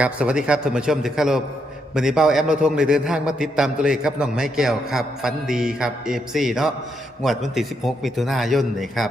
กับสวัสดีครับท่านผู้ชมที่เคารพวันนี้เป้าแอมเราทงได้เดินทางมาติดตามตัวเลขครับน้องไม้แก้วครับฝันดีครับเอฟซีเนาะงวดวันที่16มิถุนายนนี่ครับ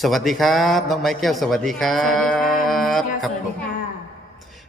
สวัสดีครับน้องไม้แก้วสวัสดีครับสวัสดีครับค่ะผมสวัสดีค่ะ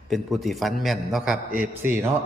เป็นผู้ที่ฝันแม่นเนาะครับเอฟซีเนาะ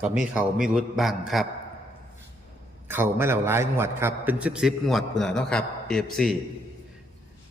ก็มีเขามีรุดบ้างครับ เขาไม่เหล่าร้ายงวดครับเป็นสิบสิบงวดพุ่นน่ะเนาะครับเอฟซี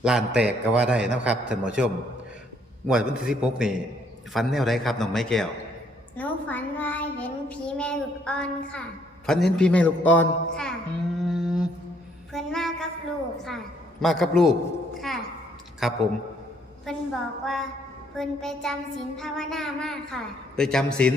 ลานแตกก็ว่าได้เนาะครับท่านผู้ชมงวดวันที่16นี่ ฝันแนวใดครับน้องไม้แก้วหนูฝันว่าเห็นผีแม่ลูกอ่อนค่ะ ฝันเห็นพี่แม่ลูกอ่อนค่ะ อืมเพื่อนมากับลูกค่ะ มากับลูก ค่ะ ครับผม เพื่อนบอกว่าเพื่อนไปจำศีลภาวนามากค่ะ ไปจำศีล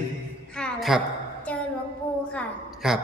ค่ะแล้วครับ เจอหลวงปู่ค่ะ ครับ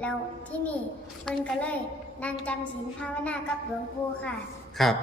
แล้วที่นี่เพื่อนก็เลยนั่งจำศีลภาวนากับหลวงปู่ค่ะ ครับ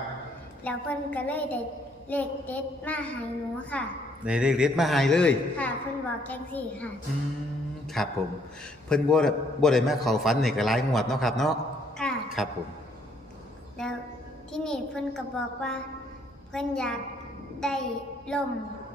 แล้วเพื่อนก็เลยได้เลขเด็ดมาให้หนูค่ะ ในเรียกเรียมาหายเลย ค่ะเพื่อนบอกแกงสี่ค่ะ อืมครับผม เพิ่นบ่ได้บ่ได้มาเข้าฝันนี่ก็หลายงวดเนาะครับเนาะค่ะ ครับผม แล้วที่นี่เพื่อนก็บอกว่า เพื่อนอยากได้ลม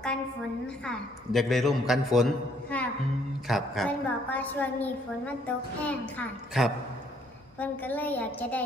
กันฝนค่ะ อยากได้ร่มกันฝนค่ะ อืมครับครับเพื่อนบอกว่าช่วงนี้ฝนมันตกแห้งค่ะ ครับเพื่อนก็เลยอยากจะได้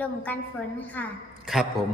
ลมกันฝนค่ะ ครับผม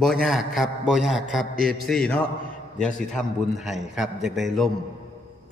บ่ยากครับบ่ยากครับ FC เนาะ เดี๋ยวสิทำบุญให้ครับอยากได้ร่ม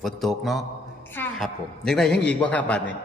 ฝนตกเนาะค่ะครับผมอยากได้หยังอีกบ่ครับบัดนี้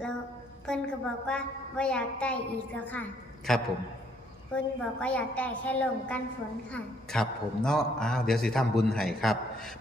แล้วเพื่อนก็บอกว่าว่าอยากได้อีกแล้วค่ะ ครับผมเพื่อนบอกว่าอยากได้แค่ลมกันฝนค่ะ ครับผมเนาะอ้าวเดี๋ยวสิทำบุญให้ครับ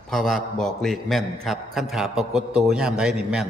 เพราะว่าบอกเลขแม่นครับขั้นถาปรากฏโตวย่ามใดนี่แม่น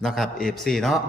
เนาะครับเอฟซีเนาะ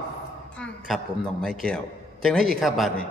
ค่ะครับผมน้องไม้แก้วจังไดอีกครับบาดนี้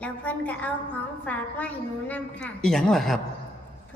แล้วเพื่อนก็เอาของฝากมาให้หนูนำค่ะ อีหยังล่ะครับเ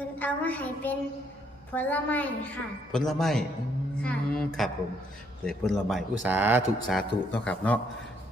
พื่อนเอามาให้เป็นผลไม้ค่ะ ผลไม้อืค่ะ มครับผมเลยผลไม้อุตสาธุสาธุเนาะครับเนาะ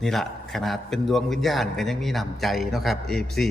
นี่ละขนาดเป็นดวงวิญญาณก็ยังมีนำใจเนาะครับเอฟซี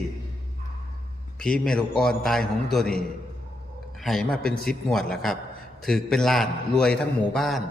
พีเมลูกอ่อนตายของตัวนี้ให้มาเป็นซิปงวดแล้วครับ ถือเป็นล้านรวยทั้งหมู่บ้าน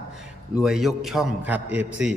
รวยยกช่องครับเอฟซี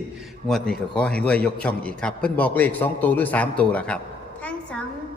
งวดนี้ก็ขอให้รวยยกช่องอีกครับ เพิ่นบอกเลขสองตัวหรือสามตัวล่ะครับ ทั้งสองทั้ง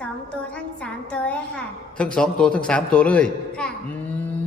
สองตัวทั้งสามตัวเลยค่ะ ทั้งสองตัวทั้งสามตัวเลย ค่ะ อื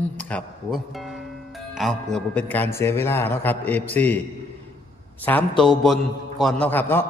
มครับโอ้เอาเผื่อบ่เป็นการเสียเวลาเนาะครับเอฟซีสามตัวบนก่อนเนาะครับเนาะ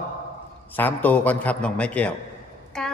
สามตัวก่อนครับน้องไม้แก้วเก้า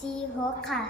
สี่หกค่ะ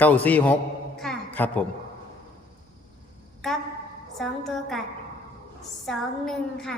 เก้าสี่หกค่ะ ครับผมกับสองตัวกับสองหนึ่งค่ะ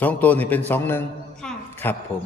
สองตัวนี่เป็นสองหนึ่งค่ะ ครับผม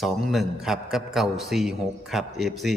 สองหนึ่งครับกับเก่าสี่หกครับเอฟซี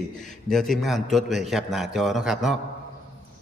เดี๋ยวทีมงานจดไว้แคปหน้าจอเนาะครับเนาะ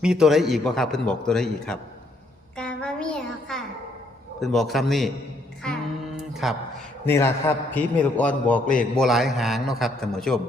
มีตัวใดอีกบ่ครับเพิ่นบอกตัวใดอีกครับการว่ามีแล้วค่ะ เพิ่นบอกซ้ำนี่ค่ะอืมครับนี่ล่ะครับพีทเมลูกอ่อนบอกเลขโบหลายหางเนาะครับท่านผู้ชม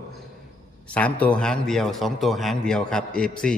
สามตัวหางเดียวสองตัวหางเดียวครับเอฟซี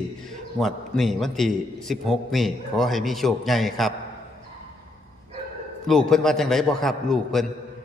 งวดนี่วันที่สิบหกนี่ขอให้มีโชคใหญ่ครับ ลูกเพิ่นว่าจังไดบ่ครับ ลูกเพิ่นลูกเ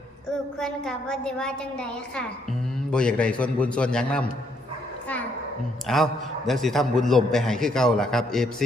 พื่อนกับว่าดีว่าจังใดค่ะ อืมบ่อยากได้ส่วนบุญส่วนหยังนำค่ะ อืมเอาเดี๋ยวสิทำบุญลมไปให้คือเก่าล่ะครับ FC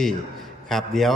ครับเดี๋ยว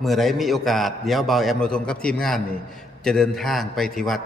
เมื่อไรมีโอกาสเดี๋ยวเบาแอมเราทงกับทีมงานนี่ จะเดินทางไปที่วัด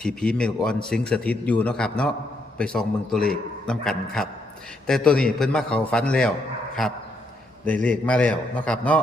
ที่พีเมลออนสิงสถิตอยู่เนาะครับ เนาะไปซองเมืองตัวเลขน้ำกันครับ แต่ตัวนี้เพิ่นมาเขาฟันแล้วครับ ได้เลขมาแล้วเนาะครับ เนาะ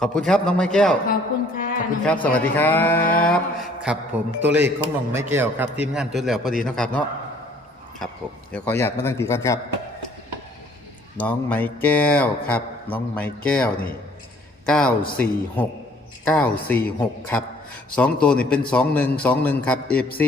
ขอบคุณครับน้องไม้แก้ว ขอบคุณค่ะ ขอบคุณครับ สวัสดีครับ ครับผมตัวเลขของน้องไม้แก้วครับทีมงานจดแล้วพอดีเนาะครับเนาะครับผมเดี๋ยวขออนุญาตมาตั้งทีก่อนครับ น้องไม้แก้วครับ น้องไม้แก้วนี่946 946ครับสองตัวนี่เป็น21 21ครับ FC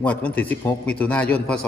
งวดวันที่16มิถุนายนพศ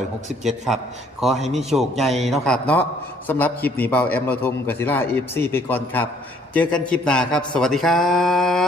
2567 ครับ ขอให้มีโชคใหญ่เนาะครับ เนาะสำหรับคลิปนี้เบาแอมเราทงกบศิลา FC ไปก่อนครับเจอกันคลิปหน้าครับ สวัสดีครั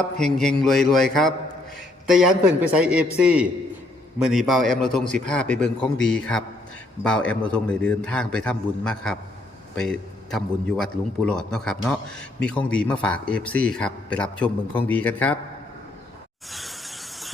บเฮงเฮงรวยรวยครับ แต่ยันเพิ่งไปใส่ FC เมื่อนี้เบาแอมเรทง15ไปเบิงของดีครับเบาแอมเรทงได้เดินทางไปทำบุญมาครับ ไปทำบุญอยู่วัดหลวงปู่หลอดเนาะครับเนาะมีของดีมาฝาก FC ครับไปรับชมเบิงของดีกันครับ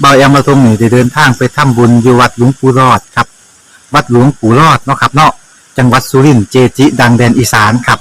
เบายอมาตรงนี่ได้เดินทางไปทำบุญอยู่วัดหลวงปู่รอดครับ วัดหลวงปู่รอดเนาะครับเนาะจังหวัดสุรินทร์เจจิ ดังแดนอีสานครับ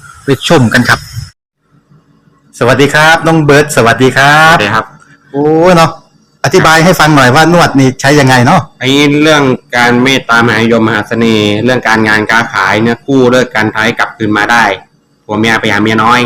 ไปชมกันครับ สวัสดีครับน้องเบิร์ดสวัสดีครัครับบครับโอ้เนาะอธิบายให้ฟังหน่อยว่านวดนี่ใช้ยังไงเนาะไอ้เรื่องการเมตตามหานิยมมหาเสน่ห์เรื่องการงานการขายเนี่ยกู้เลิกการท้ายกลับคืนมาได้ผัวเมียไปหาเมียน้อย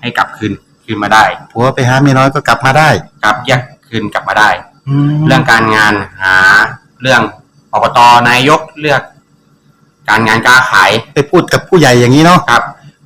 ให้กลับคืนคืนมาได้ผัวไปหาเมียน้อยก็กลับมาได้กลับแยกคืนกลับมาได้แล้เรื่วองการงานหาเรื่องอบตนายกเลือก การงานการขายไปพูดกับผู้ใหญ่อย่างนี้เนาะครับ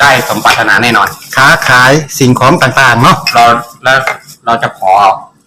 ได้สมปรารถนาแน่นอน ค้าขายสิ่งของต่างๆเนาะเราแล้วเราจะขอ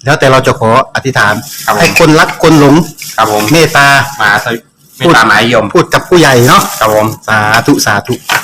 แล้วแต่เราจะขออธิษฐาน ครับผม ให้คนรักคนหลงครับผมเมตตามาสวิไม่ตามหมายยมพูดกับผู้ใหญ่เนาะครับผมสาธุสาธุ ครับ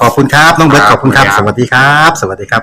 ขอบคุณครับ น้องเบิร์ตคขรับอบคุณครับขอบสคุณครับวัสดีครับ สวัสดีครับ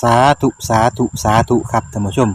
สาธุสาธุสาธุครับท่านผู้ชม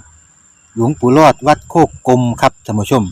หลวงปู่รอดวัดโคกกลมครับท่านผู้ชม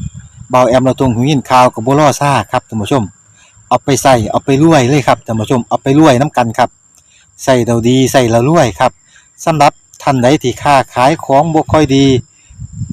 เบาแอมเราตรงหูยินข่าวกับบัวล่อซ่าครับท่านผู้ชม เอาไปใส่เอาไปรวยเลยครับท่านผู้ชมเอาไปรวยน้ำกันครับใส่เราดีใส่เรารวยครับสำหรับท่านใดที่ค้าขายของบ่ค่อยดี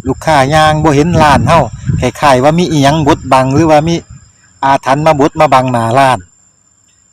ลูกค้ายางบ่เห็นร้านเฮาคล้ายๆว่ามีอีหยังบดบังหรือว่ามีอาถรรพ์มาบดมาบังหน้าร้าน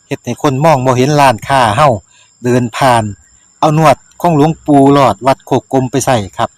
เฮ็ดให้คนมองบ่เห็นร้านค้าเฮาเดินผ่าน เอานวดของหลวงปู่หลอดวัดโคกกลมไปใส่ครับ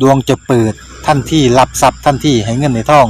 ดวงจะเปิดทันที่รับทรัพย์ทันที่ให้เงินในท้อง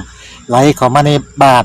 ไหลเข้ามาในบ้าน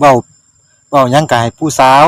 เบาเบายังกายผู้สาว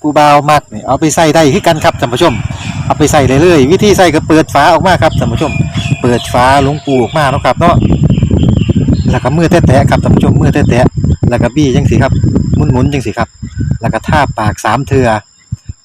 ผู้บ่าวมักเนี่ยเอาไปใส่ได้คือกันครับท่านผู้ชม เอาไปใส่เลยเลยวิธีใส่ก็เปิดฝาออกมาครับท่านผู้ชม เปิดฝาหลวงปูออกมาเนาะครับเนาะแล้วก็มือแตะๆครับท่านผู้ชมมือแตะๆแล้วก็บี้จังสิครับหมุนๆจังสิครับ แล้วก็ท่าปากสามเทือ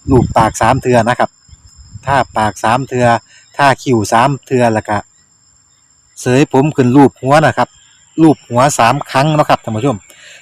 ลูบปากสามเทือนะครับท่าปากสามเทือท่าคิ้วสามเทือแล้วก็เสยผมขึ้นรูปหัวนะครับรูปหัวสามครั้งนะครับท่านผู้ชม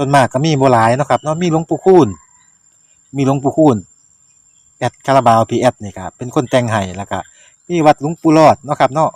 ส่วนมากก็มีบหลายเนาะครับเนาะมีหลวงปู่คูณมีหลวงปู่คูณแอดคาราบาวพีแอดนี่ครับเป็นคนแต่งให้แล้วก็มีวัดหลวงปู่รอดเนาะครับเนาะ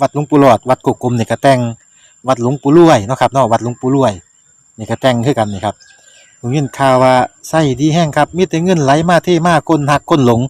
วัดหลวงปู่รอด วัดกุกกลมนี่ก็แต่งวัดหลวงปู่รวยเนาะครับเนาะวัดหลวงปู่รวยนี่ก็แต่งคือกันนี่ครับผมยินข่าวว่าไส้ดีแห้งครับมีแต่เงินไหลมาเทมากคนหักคนหลง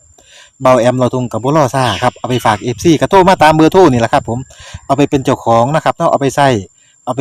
เบาแอมเราทุงกับบุรอซ่าครับเอาไปฝากเอฟซีกระโทรมาตามเบอร์โทรนี่แหละครับผมเอาไปเป็นเจ้าของนะครับเนาะเอาไปใส่เอาไป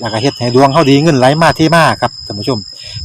แล้วก็เฮ็ดให้ดวงเฮาดีเงินไหลมาเทมาครับท่านผู้ชม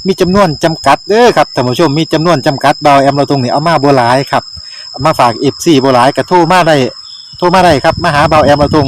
มีจำนวนจำกัดเด้อครับท่านผู้ชมมีจำนวนจำกัดเบาแอมเราตรงนี้เอามาบ่หลายครับเอามาฝาก FC บ่หลายก็โทรมาได้โทรมาได้ครับมาหาเบาแอมเราตรง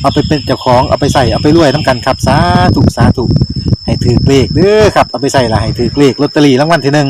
เอาไปเป็นเจ้าของเอาไปใส่เอาไปรวยนํกันครับสาธุสาธุให้ถือเลขเด้อครับเอาไปใส่ละให้ถือเลขลอตเตอรี่รางวัลที่หนึ่ง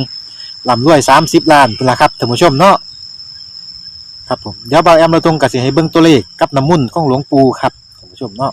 ลำรวย 30 ล้านพุ่นละครับท่านผู้ชมเนาะครับผมเดี๋ยวเบาแอมเราตรงก็สิให้เบิ่งตัวเลขกับน้ำมุ่นของหลวงปู่ครับท่านผู้ชมเนาะ